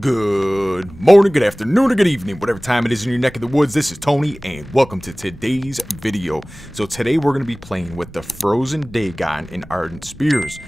Good morning, good afternoon, or good evening, whatever time it is in your neck of the woods. This is Tony, and welcome to today's video. So today we're going to be playing with the Frozen Dagon and Ardent Spears.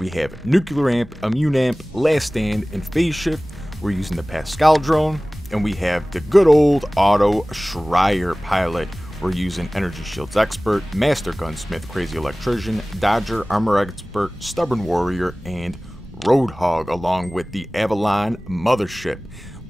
We have Nuclear Amp, Immune Amp, Last Stand, and Phase Shift. We're using the Pascal drone, and we have the good old Otto Schreier pilot. We're using Energy Shields Expert, Master Gunsmith, Crazy Electrician, Dodger, Armor Expert, Stubborn Warrior, and Roadhog along with the Avalon Mothership.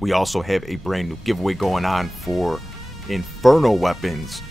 We also have a brand new giveaway going on for Inferno weapons.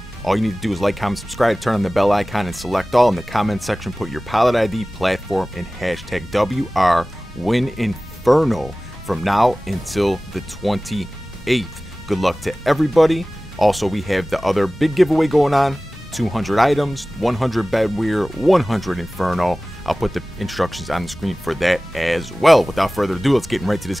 All you need to do is like, comment, subscribe, turn on the bell icon, and select all. In the comment section, put your pilot ID, platform, and hashtag WR Win Inferno from now until the 28th. Good luck to everybody. Also, we have the other big giveaway going on 200 items, 100 Bedwyr, 100 Inferno. I'll put the instructions on the screen for that as well. Without further ado, let's get right to this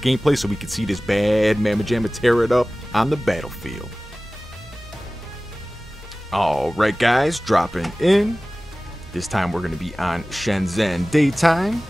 gameplay so we can see this bad Mamma Jamma tear it up on the battlefield. Alright guys, dropping in. This time we're going to be on Shenzhen daytime.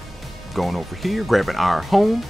Going over here, grabbing our home.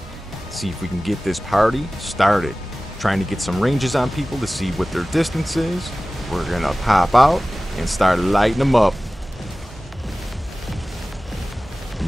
See if we can get this party started. Trying to get some ranges on people to see what their distance is. We're going to pop out and start lighting them up.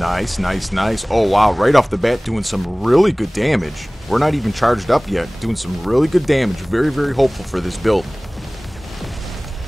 Nice, nice, nice. Oh, wow. Right off the bat, doing some really good damage. We're not even charged up yet. Doing some really good damage. Very, very hopeful for this build.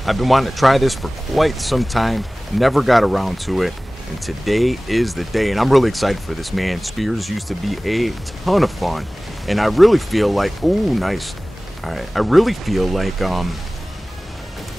I've been wanting to try this for quite some time. Never got around to it. And today is the day. And I'm really excited for this, man. Spears used to be a ton of fun. And I really feel like... Ooh, nice. Alright. I really feel like... um.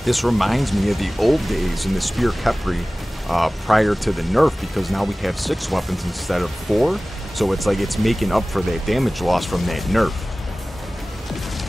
This reminds me of the old days in the Spear Khepri uh, prior to the nerf because now we have six weapons instead of four. So it's like it's making up for that damage loss from that nerf.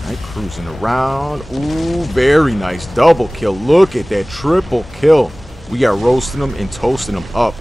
Alright, cruising around. Ooh, very nice. Double kill. Look at that triple kill. We are roasting them and toasting them up.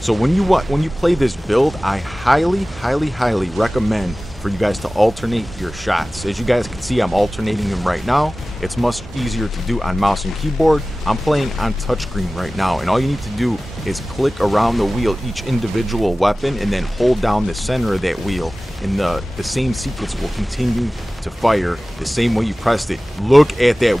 So when you when you play this build, I highly, highly, highly recommend for you guys to alternate your shots. As you guys can see, I'm alternating them right now. It's much easier to do on mouse and keyboard. I'm playing on touchscreen right now, and all you need to do is click around the wheel each individual weapon and then hold down the center of that wheel, and the, the same sequence will continue to fire the same way you pressed it. Look at that.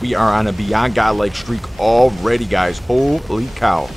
We are on a beyond godlike streak already, guys. Holy cow.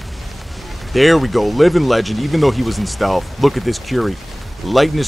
There we go. Living legend, even though he was in stealth. Look at this Curie.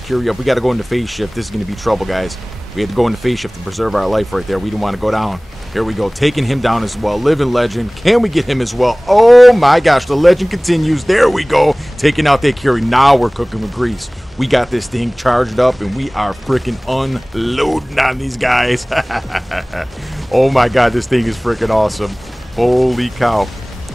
Curie up. We got to go into phase shift. This is going to be trouble, guys. We had to go into phase shift to preserve our life right there. We didn't want to go down. Here we go. Taking him down as well. Living legend. Can we get him as well? Oh my gosh. The legend continues. There we go. Taking out that Curie. Now we're cooking with grease. We got this thing charged up and we are freaking unloading on these guys. oh my god. This thing is freaking awesome. Holy cow.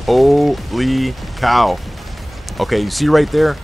Holy cow. Okay, you see right there?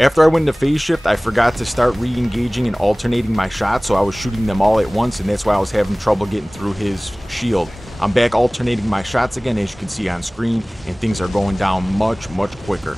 After I went into phase shift, I forgot to start re-engaging and alternating my shots, so I was shooting them all at once, and that's why I was having trouble getting through his shield. I'm back alternating my shots again, as you can see on screen, and things are going down much, much quicker.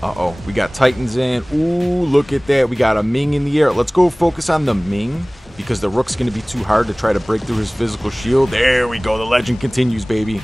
Uh-oh, we got Titans in. Ooh, look at that. We got a Ming in the air. Let's go focus on the Ming, because the Rook's going to be too hard to try to break through his physical shield. There we go. The legend continues, baby.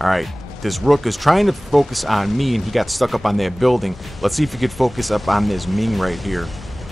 All right, this Rook is trying to focus on me, and he got stuck up on that building. Let's see if he could focus up on this Ming right here.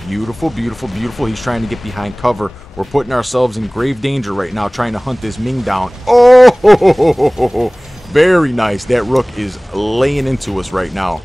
Beautiful, beautiful, beautiful. He's trying to get behind cover. We're putting ourselves in grave danger right now, trying to hunt this Ming down. Oh, very nice. That Rook is laying into us right now.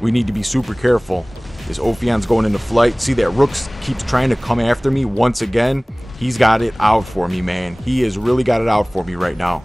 We need to be super careful. This Ophion's going into flight. See that Rook keeps trying to come after me once again. He's got it out for me, man. He has really got it out for me right now.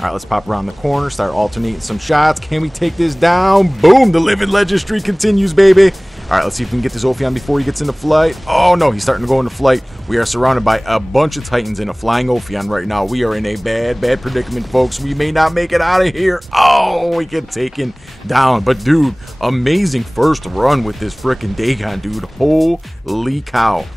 All right, let's pop around the corner, start alternating some shots. Can we take this down? Boom, the living legend continues, baby. All right, let's see if we can get this Ophion before he gets into flight. Oh, no, he's starting to go into flight. We are surrounded by a bunch of Titans and a flying Ophion right now. We are in a bad, bad predicament, folks. We may not make it out of here. Oh, we get taken down. But, dude, amazing first run with this freaking Dagon, dude. Holy cow.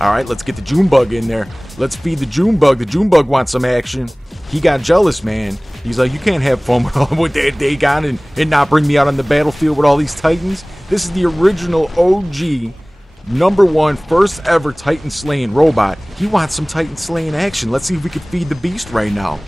All right, let's get the Junebug in there. Let's feed the Junebug. The Junebug wants some action he got jealous, man. He's like, you can't have fun with, all, with that Dagon and, and not bring me out on the battlefield with all these Titans. This is the original OG, number one, first ever Titan slaying robot. He wants some Titan slaying action. Let's see if we can feed the beast right now.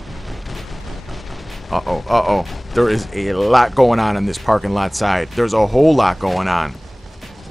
Uh-oh, uh-oh. There is a lot going on in this parking lot side. There's a whole lot going on.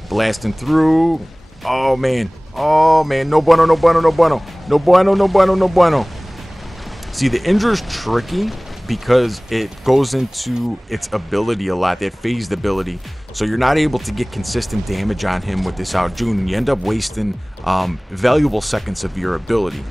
Blasting through. Oh, man. Oh, man. No bueno, no bueno, no bueno. No bueno, no bueno, no bueno. See, the Indra's tricky because it goes into its ability a lot, that phased ability. So you're not able to get consistent damage on him with this Ao Jun, and you end up wasting um, valuable seconds of your ability.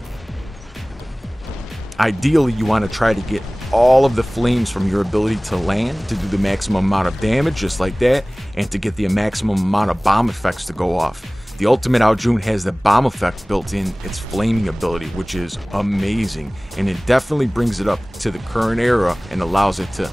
Ideally, you want to try to get all of the flames from your ability to land to do the maximum amount of damage, just like that, and to get the maximum amount of bomb effects to go off. The Ultimate Ao Jun has the bomb effect built in its flaming ability, which is amazing, and it definitely brings it up to the current era and allows it to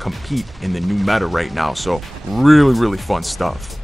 compete in the new meta right now. So really, really fun stuff.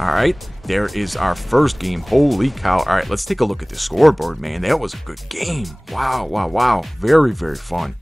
All right, there is our first game. Holy cow. All right, let's take a look at the scoreboard, man. That was a good game. Wow, wow, wow. Very, very fun.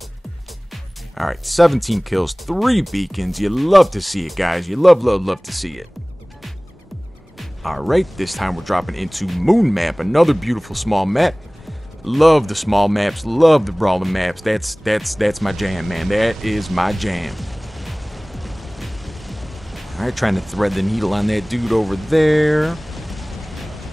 All right, 17 kills, 3 beacons. You love to see it, guys. You love, love, love to see it. Alright, this time we're dropping into Moon Map, another beautiful small map. Love the small maps, love the brawling maps. That's that's that's my jam, man. That is my jam. Alright, trying to thread the needle on that dude over there.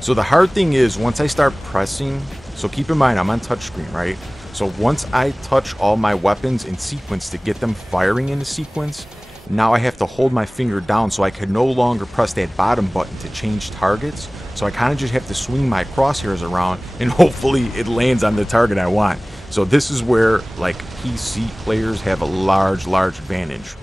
So the hard thing is once I start pressing, so keep in mind I'm on touchscreen, right? So once I touch all my weapons in sequence to get them firing in a sequence, now I have to hold my finger down so I can no longer press that bottom button to change targets. So I kind of just have to swing my crosshairs around and hopefully it lands on the target I want. So this is where like PC players have a large, large advantage.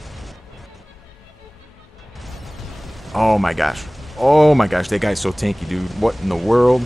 Oh my gosh. Oh my gosh, that guy's so tanky, dude. What in the world?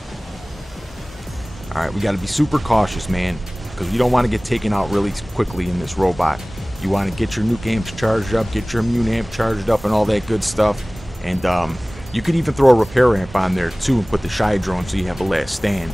Alright, we got to be super cautious, man. Because you don't want to get taken out really quickly in this robot. You want to get your nuke amps charged up, get your immune amp charged up, and all that good stuff. And um, you could even throw a repair amp on there too and put the shy drone so you have a last stand.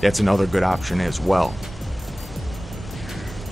That's another good option as well.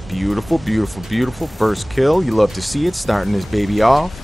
Beautiful, beautiful, beautiful. First kill. You love to see it. Starting this baby off.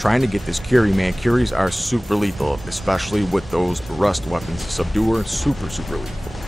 Trying to get this Curie, man. Curies are super lethal, especially with those rust weapons. Subduer, super, super lethal.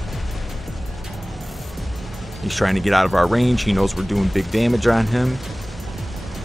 He's trying to get out of our range. He knows we're doing big damage on him.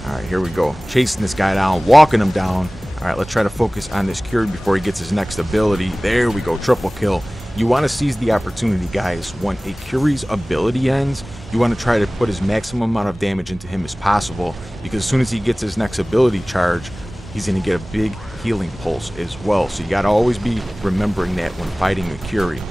Alright, here we go. Chasing this guy down, walking him down. Alright, let's try to focus on this Curie before he gets his next ability. There we go, triple kill. You want to seize the opportunity, guys. When a Curie's ability ends, you want to try to put as maximum amount of damage into him as possible. Because as soon as he gets his next ability charge, he's going to get a big healing pulse as well. So you got to always be remembering that when fighting a Curie.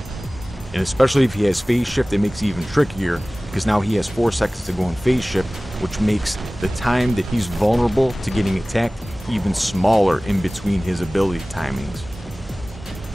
And especially if he has phase shift, it makes it even trickier because now he has 4 seconds to go in phase shift, which makes the time that he's vulnerable to getting attacked even smaller in between his ability timings.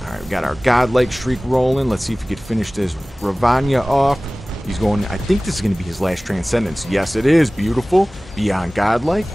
Alright, we got our godlike streak rolling. Let's see if we can finish this Ravanya off. He's going, I think this is going to be his last Transcendence. Yes, it is. Beautiful. Beyond godlike.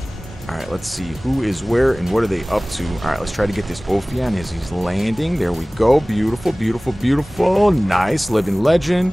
Alright, let's see who is where and what are they up to. Alright, let's try to get this Ophion as he's landing. There we go. Beautiful, beautiful, beautiful. Nice. Living legend.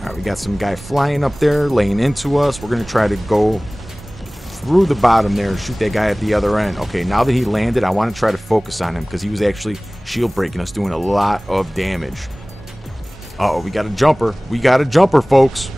Alright, we got some guy flying up there, laying into us. We're going to try to go through the bottom there and shoot that guy at the other end. Okay, now that he landed, I want to try to focus on him because he was actually shield breaking us, doing a lot of damage. Uh oh we got a jumper. We got a jumper, folks.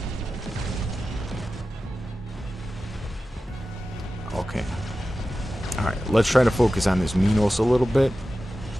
Let's try to focus on this Minos a little bit.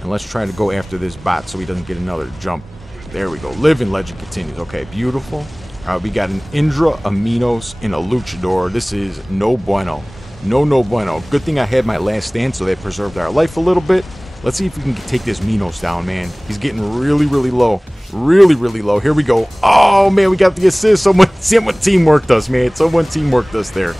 And let's try to go after this bot so he doesn't get another jump. There we go. Living Legend continues. Okay, beautiful. Alright, we got an Indra, a Minos, and a Luchador. This is no bueno. No, no bueno. Good thing I had my last stand, so that preserved our life a little bit. Let's see if we can take this Minos down, man. He's getting really, really low. Really, really low. Here we go. Oh, man, we got the assist. Someone, see someone teamworked us, man. Someone teamworked us there.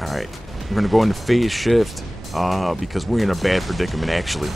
All right. We're going to go into phase shift uh, because we're in a bad predicament, actually.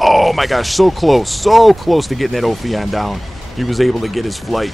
Oh, my gosh. So close. So close to getting that Ophion down. He was able to get his flight.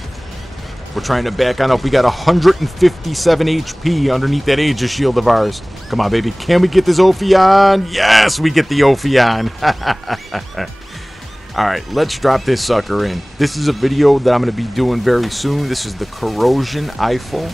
We're trying to back on up. We got 157 HP underneath that Aegis shield of ours. Come on, baby. Can we get this Ophion? Yes, we get the Ophion. Alright, let's drop this sucker in. This is a video that I'm going to be doing very soon. This is the Corrosion Eiffel.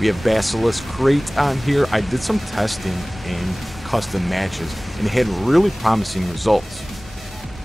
We have Basilisk Crate on here. I did some testing in custom matches and had really promising results.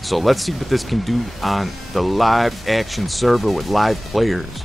So let's see what this can do on the live action server with live players.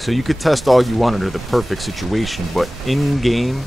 So you could test all you want under the perfect situation, but in game,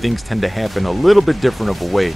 things tend to happen a little bit different of a way.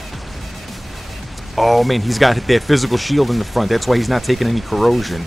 Oh, man, he's got that physical shield in the front. That's why he's not taking any corrosion.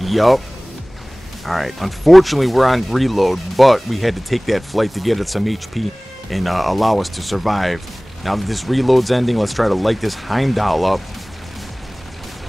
Yup. Alright, unfortunately we're on reload, but we had to take that flight to get at some HP and uh, allow us to survive. Now that this reload's ending, let's try to light this Heimdall up.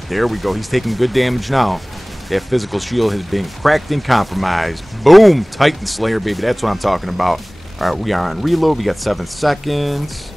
There we go. He's taking good damage now. That physical shield has been cracked and compromised. Boom! Titan Slayer, baby. That's what I'm talking about. Alright, we are on reload. We got seven seconds.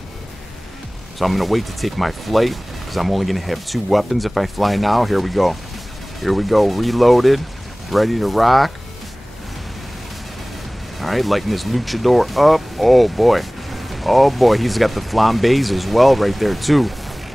So I'm going to wait to take my flight because I'm only going to have two weapons if I fly now. Here we go. Here we go. Reloaded. Ready to rock. Alright, lighting this luchador up. Oh, boy. Oh, boy. He's got the flambés as well right there, too.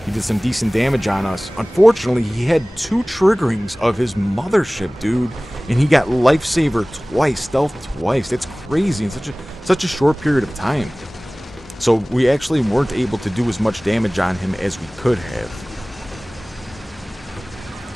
He did some decent damage on us. Unfortunately, he had two triggerings of his mothership, dude. And he got lifesaver twice, stealth twice. That's crazy in such a such a short period of time. So we actually weren't able to do as much damage on him as we could have.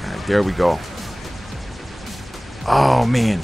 Alright, there we go. Oh, man.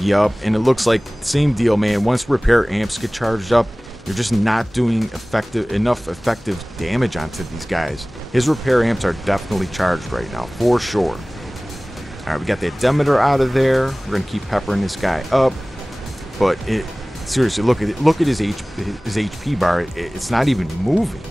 Yup, and it looks like same deal, man. Once repair amps get charged up, you're just not doing effective enough effective damage onto these guys. His repair amps are definitely charged right now, for sure. Alright, we got that Demeter out of there. We're gonna keep peppering this guy up. But it seriously, look at it. Look at his, H, his HP bar. It, it's not even moving.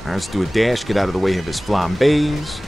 Alright, let's do a dash, get out of the way of his flambés.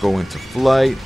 Go into flight.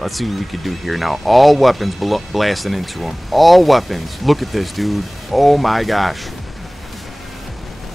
Let's see what we can do here. Now, all weapons bl blasting into him. All weapons. Look at this, dude. Oh my gosh.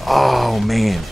Oh, man.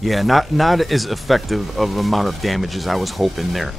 Yeah, not, not as effective of amount of damage as I was hoping there.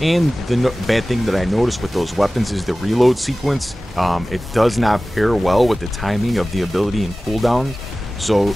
And the no bad thing that I noticed with those weapons is the reload sequence. Um, it does not pair well with the timing of the ability and cooldowns. So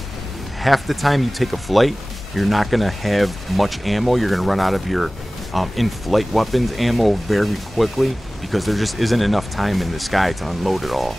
half the time you take a flight, you're not going to have much ammo. You're going to run out of your um, in-flight weapons ammo very quickly because there just isn't enough time in the sky to unload it all.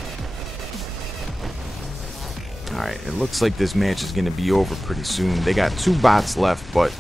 Alright, it looks like this match is going to be over pretty soon. They got two bots left, but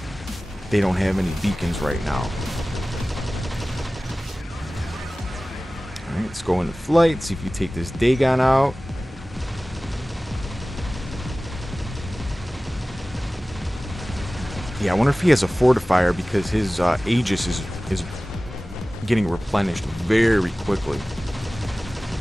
they don't have any beacons right now. Alright, let's go into flight, see if you take this Dagon out. Yeah, I wonder if he has a fortifier because his uh, Aegis is is getting replenished very quickly.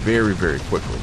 Very, very quickly.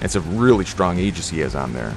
It's a really strong Aegis he has on there.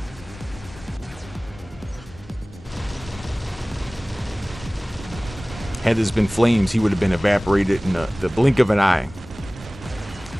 Had this been flames, he would have been evaporated in the, the blink of an eye.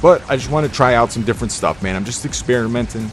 But I just want to try out some different stuff, man. I'm just experimenting.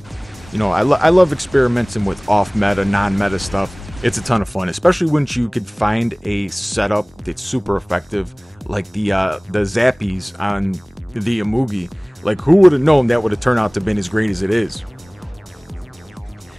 You know, I, lo I love experimenting with off-meta, non-meta stuff it's a ton of fun, especially when you could find a setup that's super effective, like the uh, the Zappies on the Amugi. Like, who would have known that would have turned out to been as great as it is?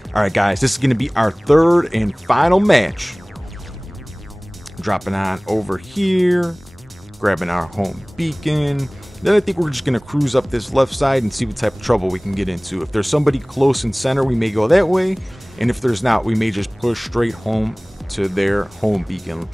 All right, guys, this is going to be our third and final match. Dropping on over here, grabbing our home beacon. Then I think we're just going to cruise up this left side and see what type of trouble we can get into. If there's somebody close in center, we may go that way. And if there's not, we may just push straight home to their home beacon.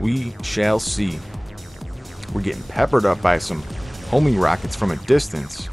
We shall see. We're getting peppered up by some homing rockets from a distance.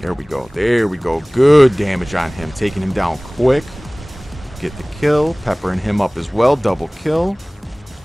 There we go. There we go. Good damage on him. Taking him down quick. Get the kill. Peppering him up as well. Double kill.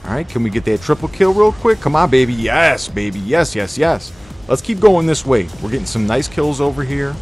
All right. Can we get that triple kill real quick? Come on, baby. Yes, baby. Yes, yes, yes. Let's keep going this way. We're getting some nice kills over here.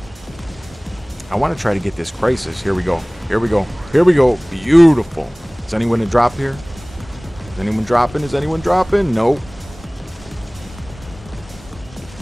I want to try to get this crisis. Here we go. Here we go. Here we go. Beautiful. Is anyone to drop here? Is anyone dropping? Is anyone dropping? Nope.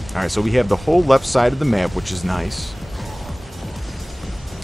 Alright, so we have the whole left side of the map, which is nice.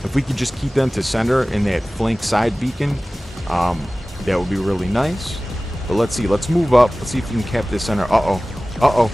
If we could just keep them to center in that flank side beacon, um, that would be really nice. But let's see. Let's move up. Let's see if we can cap this center. Uh-oh. Uh-oh.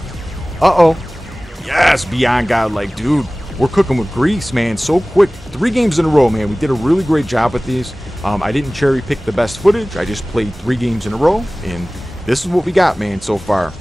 Uh-oh. Yes, Beyond Godlike. Dude, we're cooking with grease, man, so quick. Three games in a row, man. We did a really great job with these. Um, I didn't cherry pick the best footage. I just played three games in a row, and this is what we got, man, so far.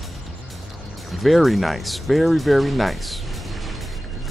Very nice. Very, very nice.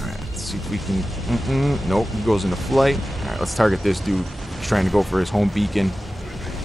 All right, let's see if we can... Mm -mm. Nope, he goes into flight. All right, let's target this dude. He's trying to go for his home beacon.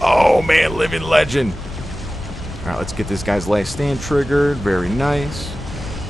Oh, man, living legend. All right, let's get this guy's last stand triggered. Very nice.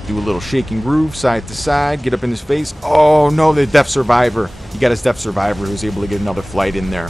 Do a little shaking groove, side to side, get up in his face. Oh no, the Deaf Survivor. He got his Deaf Survivor Who's able to get another flight in there.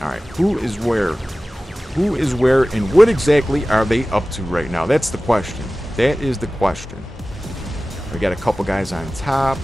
Alright, who is where? Who is where and what exactly are they up to right now? That's the question. That is the question. We got a couple guys on top.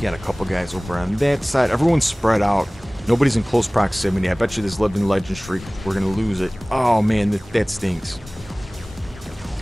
Got a couple guys over on that side. Everyone's spread out. Nobody's in close proximity. I bet you this living legend streak, we're going to lose it. Oh, man, that, that stinks.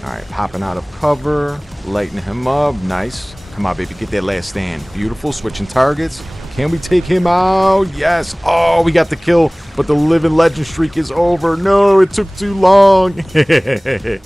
All right, popping out of cover. Lighting him up. Nice. Come on, baby. Get that last stand. Beautiful. Switching targets. Can we take him out? Yes. Oh, we got the kill, but the living legend streak is over. No, it took too long.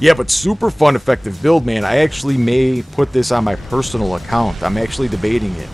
Yeah, but super fun, effective build, man. I actually may put this on my personal account. I'm actually debating it.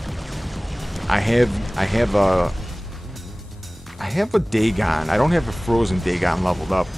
I have, I have a, I have a Dagon. I don't have a Frozen Dagon leveled up,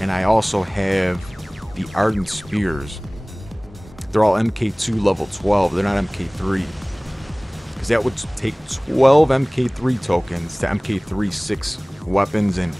and I also have the Ardent Spears. They're all MK2 level 12. They're not MK3. Because that would take 12 MK3 tokens to MK3 6 weapons, and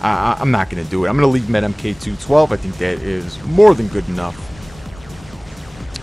I, am not going to do it. I'm going to leave Med MK2 12. I think that is more than good enough.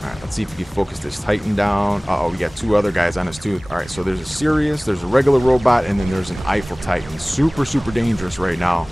Alright, let's see if we can focus this Titan down. Uh oh we got two other guys on us too. Alright, so there's a Sirius, there's a regular robot, and then there's an Eiffel Titan. Super, super dangerous right now.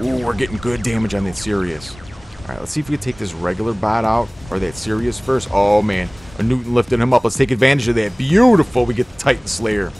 Ooh, we're getting good damage on that Sirius. Alright, let's see if we can take this regular bot out, or that Sirius first. Oh man, a Newton lifted him up. Let's take advantage of that. Beautiful, we get the Titan Slayer.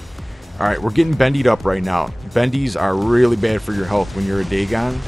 Alright, we're getting bendied up right now. Bendies are really bad for your health when you're a Dagon.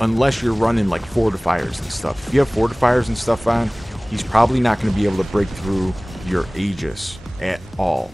Unless you're running like fortifiers and stuff. If you have fortifiers and stuff on, he's probably not going to be able to break through your Aegis at all.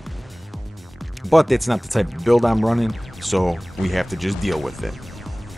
But that's not the type of build I'm running, so we have to just deal with it.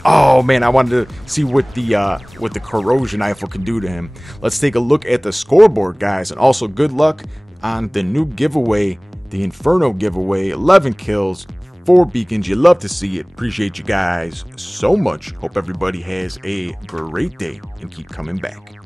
Oh man, I wanted to see what the uh, what the corrosion Eiffel can do to him. Let's take a look at the scoreboard, guys, and also good luck on the new giveaway the Inferno giveaway, 11 kills, 4 beacons. You love to see it. Appreciate you guys so much. Hope everybody has a great day and keep coming back.